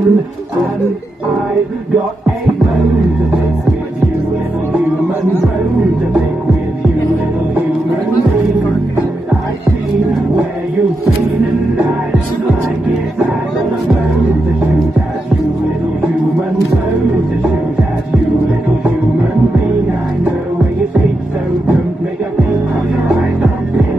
human, and I've got a bone to pick with you, little human, bone to pick with you, little human being. I see where you've been, and I don't like it. I got a bone to shoot you, little human, bone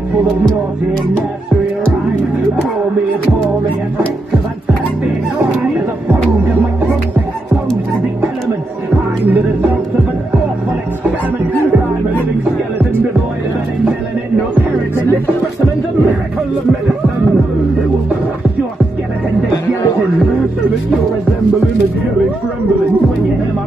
mind full of naughty nursery rhymes. Pour me, pour me a drink, cause I'm thirsty. Dry as a bone, cause my throat's exposed to the elements. I'm the result of an awful experiment. I'm a living skeleton devoid of any melanin or keratin. This specimen's a miracle of medicine. It will crush your skeleton to gelatin, so that you're resembling a jelly trembling. When you hear my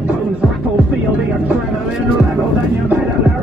bones rattle, feel the adrenaline levels, and you're made of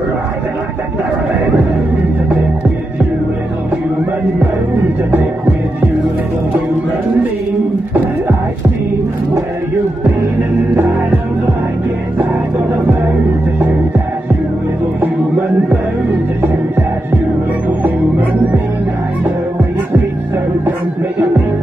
human bone. To pick with you, little human being. And I see where you've been, and I don't like it. I got a bone to shoot at you, little human bone. To shoot at you, little human being. I know where you sleep, so don't make a peep.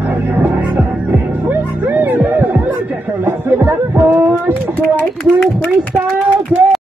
Hello. Give it up for Strike Freestyle Day.